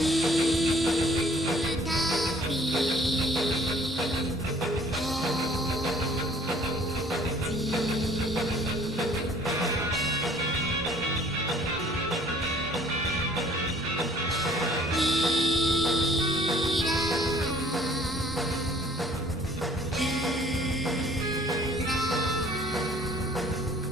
You.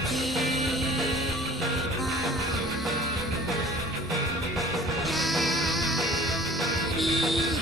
Thank you.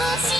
更新